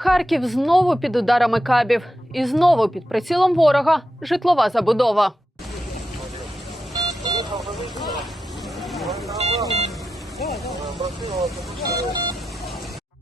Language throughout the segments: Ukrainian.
Харків знову під ударами кабів, і знову під прицілом ворога житлова забудова.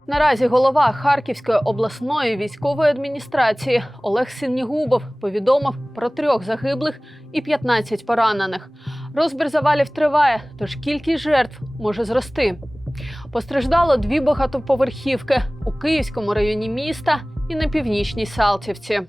Наразі голова Харківської обласної військової адміністрації Олег Синігубов повідомив про трьох загиблих і 15 поранених. Розбір завалів триває, тож кількість жертв може зрости. Постраждало дві багатоповерхівки у Київському районі міста і на північній Салтівці.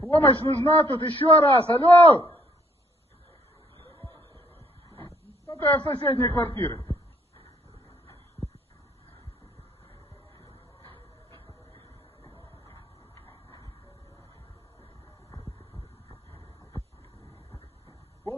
Помощь нужна тут еще раз, алло! Я в соседней квартире.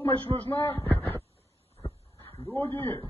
Помощь нужна? Люди!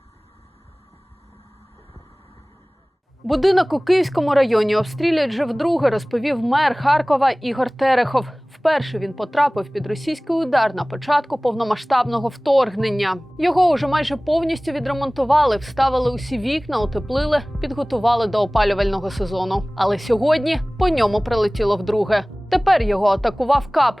Будинок у Київському районі обстрілюють вже вдруге, розповів мер Харкова Ігор Терехов. Вперше він потрапив під російський удар на початку повномасштабного вторгнення. Його уже майже повністю відремонтували, вставили усі вікна, утеплили, підготували до опалювального сезону. Але сьогодні по ньому прилетіло вдруге. Тепер його атакував кап.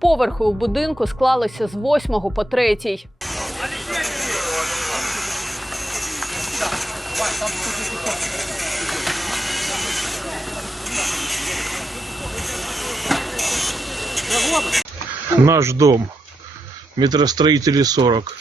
Поверхи у будинку склалися з 8 по 3. Наш дом. Метростроители 40.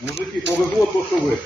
Мужики, повезло то, что вы.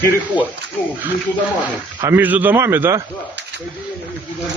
Переход. Ну, между домами. А между домами, да? Да, соединение между домами.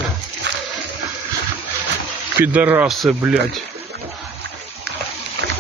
Пидорасы, блядь.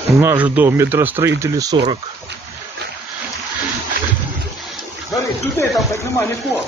Наш дом. Метростроители 40. Смотри, людей там поднимай, никого.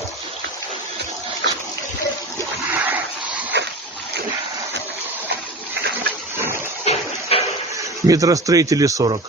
Метростроители 40.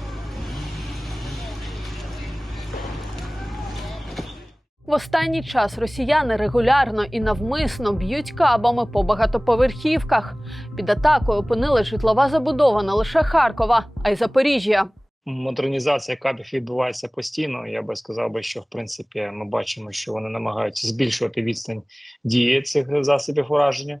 В останній час росіяни регулярно і навмисно б'ють кабами по багатоповерхівках. Під атакою опинилась житлова забудова не лише Харкова, а й Запоріжжя. Модернізація кабів відбувається постійно. Я би сказав би, що в принципі ми бачимо, що вони намагаються збільшувати відстань дії цих засобів ураження.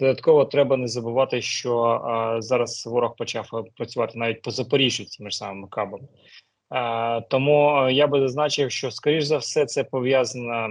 Додатково треба не забувати, що е, зараз ворог почав працювати навіть по Запоріжжю цими ж самими кабами. Е, тому е, я би зазначив, що скоріш за все це пов'язано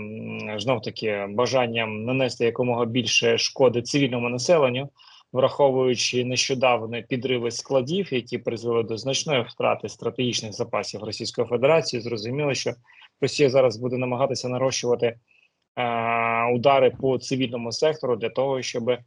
знов таки бажанням нанести якомога більше шкоди цивільному населенню, враховуючи нещодавні підриви складів, які призвели до значної втрати стратегічних запасів Російської Федерації, зрозуміло, що Росія зараз буде намагатися нарощувати е, удари по цивільному сектору для того, щоб е,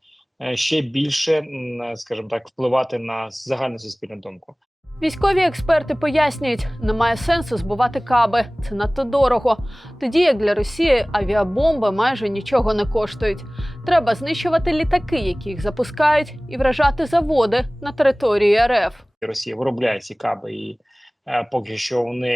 ще більше, скажімо так, впливати на загальну суспільну думку. Військові експерти пояснюють, немає сенсу збивати каби. Це надто дорого. Тоді як для Росії авіабомби майже нічого не коштують. Треба знищувати літаки, які їх запускають, і вражати заводи на території РФ. Росія виробляє ці каби, і е, поки що вони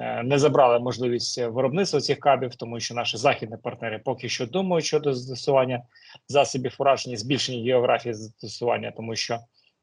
е, не забрали можливість виробництва цих кабів, тому що наші західні партнери поки що думають щодо застосування засобів ураження, збільшення географії застосування, тому що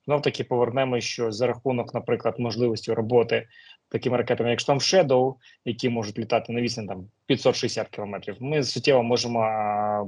знов таки повернемо, що за рахунок, наприклад, можливості роботи такими ракетами, як Storm Shadow, які можуть літати на відстань там 560 кілометрів, ми суттєво можемо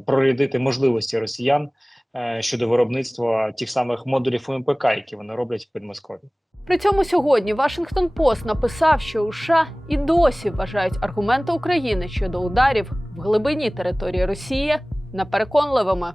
прорядити можливості росіян е, щодо виробництва тих самих модулів УМПК, які вони роблять в Підмосков'ї. При цьому сьогодні Вашингтон Пост написав, що у США і досі вважають аргументи України щодо ударів в глибині території Росії непереконливими.